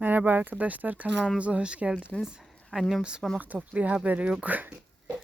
Merhaba arkadaşlar kanalımıza hoş geldiniz. Annem ıspanak topluyor haberi yok.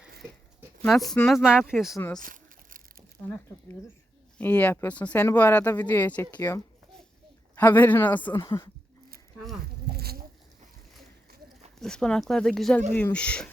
Nasılsınız? Ne yapıyorsunuz? Ispanak topluyoruz. İyi yapıyorsun. Seni bu arada videoya çekiyorum. Haberin olsun. Tamam. Ispanaklar da güzel büyümüş.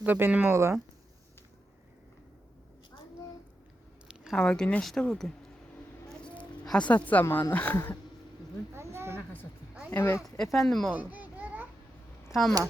Bu da benim oğlan. Hava güneşli bugün. Hasat zamanı. Evet. Efendim oğlum. Tamam.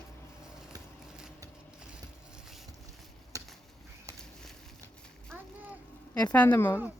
Efendim oğlum.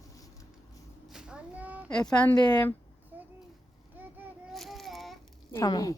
Efendim. Tamam.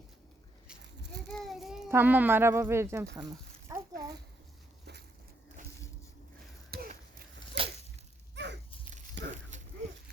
Tamam araba vereceğim sana.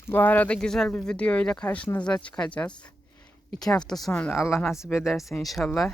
Bu arada güzel bir video ile karşınıza çıkacağız. İki hafta sonra Allah nasip ederse inşallah.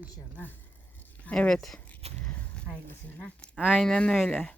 İnşallah. Evet. Hayırlısıyla. Aynen öyle.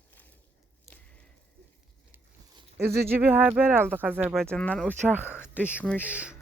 Üzücü bir haber aldık Azerbaycan'dan. Uçak düşmüş.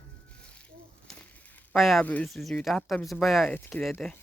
Bayağı bir üzücüydü. Hatta bizi bayağı etkiledi.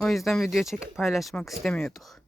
O yüzden video çekip paylaşmak istemiyorduk.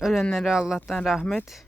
Ölenlere Allah'tan rahmet.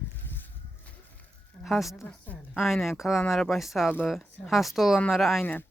Hasta. Aynen kalanlara başsağlığı. Hasta olanlara aynen.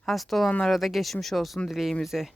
Hasta olanlara da geçmiş olsun dileğimizi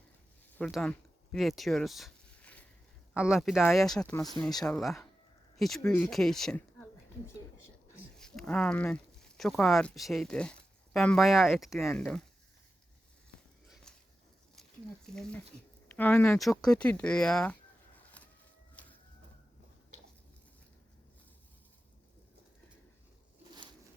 buradan iletiyoruz. Allah bir daha yaşatmasın inşallah. Hiçbir ülke için. Amin. Çok ağır bir şeydi. Ben bayağı etkilendim. Aynen çok kötüydü ya.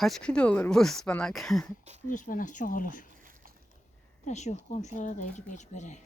Kaç kilo olur bu ıspanak? Bu ıspanak çok olur. Taş yok komşulara da ecip ecip vereyim.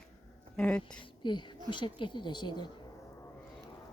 evet. Bir poşet getir de şeyden.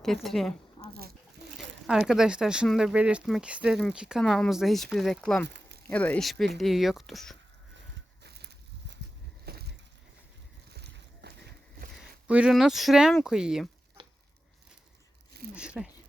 Getireyim. Arkadaşlar şunu da belirtmek isterim ki kanalımızda hiçbir reklam ya da işbirliği yoktur. Buyurunuz şuraya mı koyayım? Şuraya.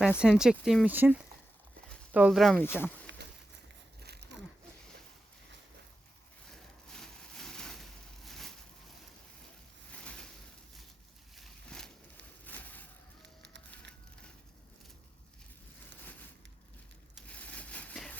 Ben seni çektiğim için dolduramayacağım.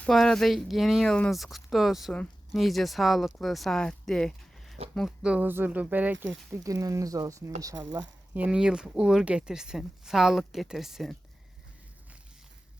Bu arada yeni yılınız kutlu olsun. Nice sağlıklı, sıhhatli, mutlu, huzurlu, bereketli gününüz olsun inşallah. Yeni yıl uğur getirsin, sağlık getirsin.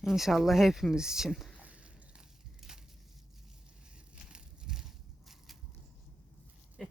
İnşallah hepimiz için.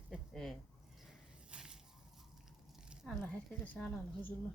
Allah herkese sağlıklı, huzurlu.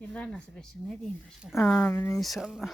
Yıllar nasip etsin. Ne diyeyim başka? Amin inşallah.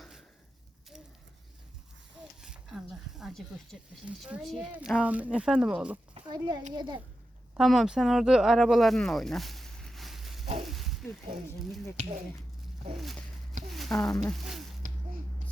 Allah acı göstermesin hiç kimseye. Amin. Efendim oğlum. Anne yedim. Tamam sen orada arabalarınla oyna. Ülkemize, milletimize Amin.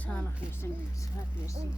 sağlık versin, sıhhat versin.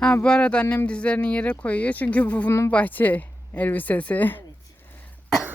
Ha bu arada annem dizlerini yere koyuyor çünkü bu bunun bahçe elbisesi. Evet.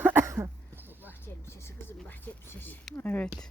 Bahçe elbisesi kızım bahçe elbisesi. Evet.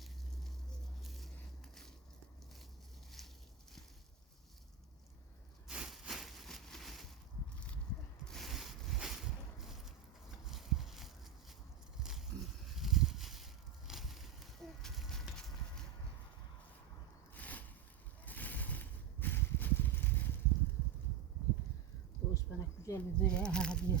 Bu ıspanak güzel bir böreğe harabıyor.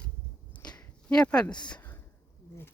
Yaparız. Evet.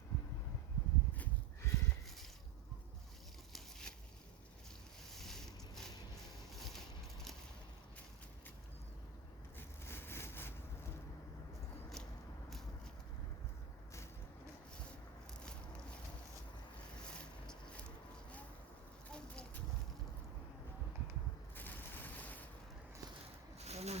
Tamam.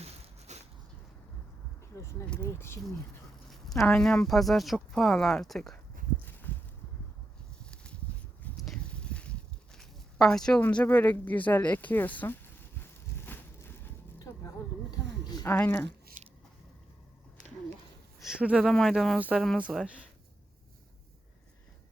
Kilosuna bile yetişilmiyor. Aynen pazar çok pahalı artık. bahçe olunca böyle güzel ekiyorsun. Toprak oldu mu tamam. Aynen. Şurada da maydanozlarımız var.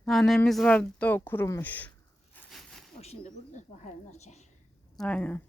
Nanemiz var da o kurumuş. O şimdi burada baharını açar. Aynen.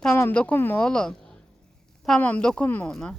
Tamam dokunma oğlum. Tamam dokunma ona.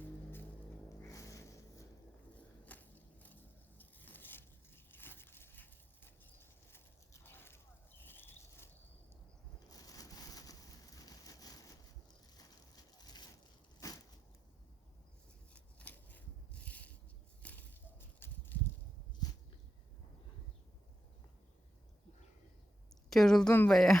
Görüldün baya.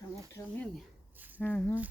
Tam oturamıyorum ya. Hı hı.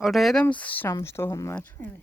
Oraya da mı sıçramış tohumlar? Evet.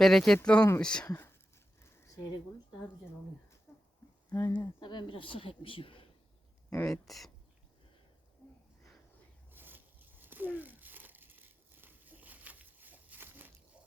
Bereketli olmuş. Seyrek olur daha güzel oluyor. Aynen. Ha ben biraz sık etmişim. Evet.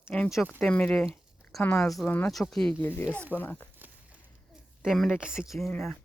En çok demiri kan ağızlığına çok iyi geliyor ıspanak. Demir eksikliğine.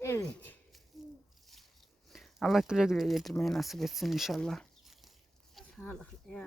Evet. Allah güle güle yedirmeyi nasip etsin inşallah. Sağlıklı ya.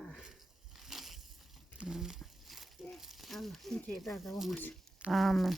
Allah kimseye daha da olmasın. Amin.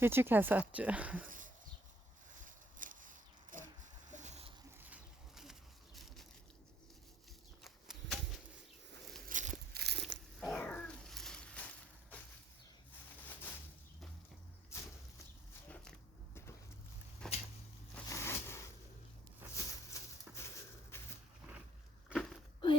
Küçük hesapçı.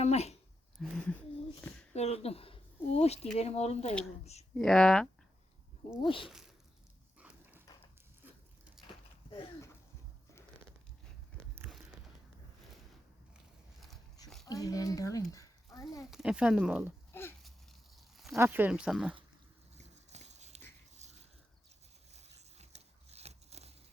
Oynamay. Yoruldum. Uş diye benim oğlum da yorulmuş. Ya Uş. Şu irilerini de alayım da. efendim oğlum. Aferin sana.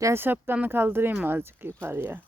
Gel şapkanı kaldırayım azıcık yukarıya.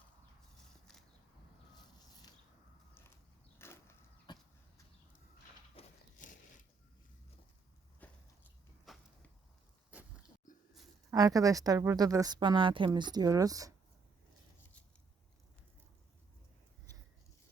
Arkadaşlar burada da ıspanağı temizliyoruz.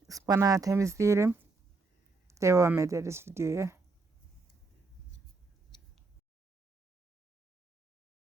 Ispanağı temizleyelim. Devam ederiz videoya.